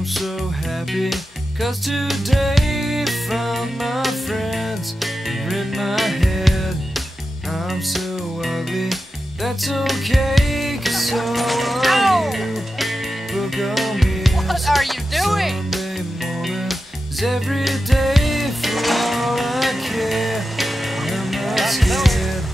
I'm so happy, cause today found my friends are in my head. I'm so ugly, that's okay, cause so are you. Book on me. What are you doing? Sunday morning is every day for all I care. I'm not scared.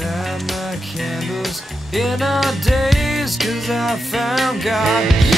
Light my candles in our days, cause I found God.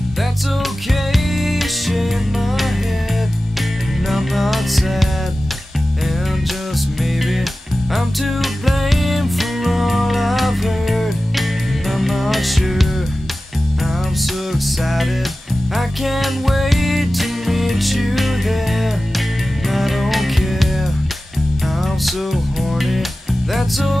That's okay,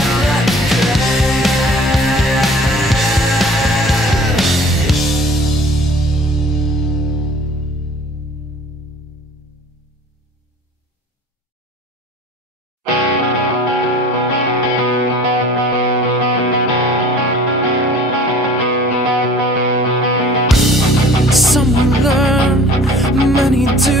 do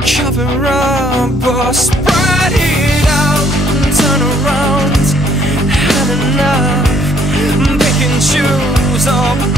cover up or spread it out and turn around. Had enough, pick and choose or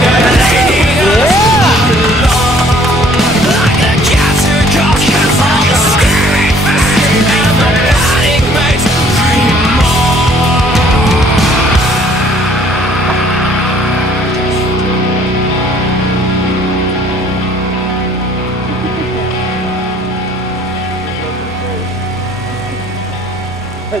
Who's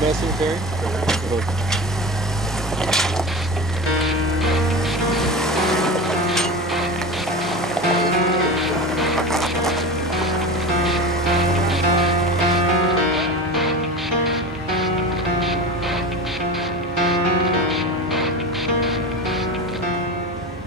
messing with Terry?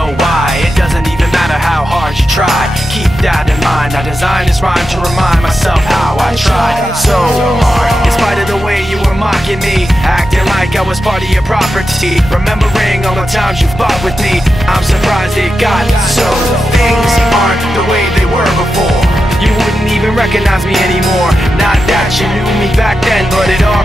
know why. It doesn't even matter how hard you try. Keep that in mind. I designed this rhyme to remind myself how I tried so hard. In spite of the way you were mocking me, acting like I was part of your property. Remembering all the times you fought with me, I'm surprised it got so. Things aren't the way they were before. You wouldn't even recognize me anymore. Not that you knew me back then, but it all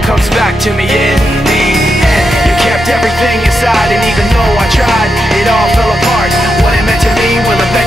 comes back to me in the end. You kept everything inside, and even though I tried,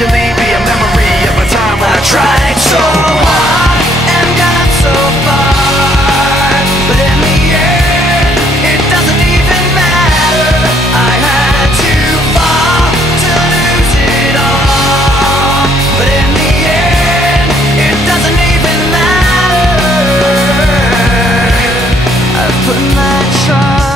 me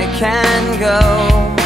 I can go.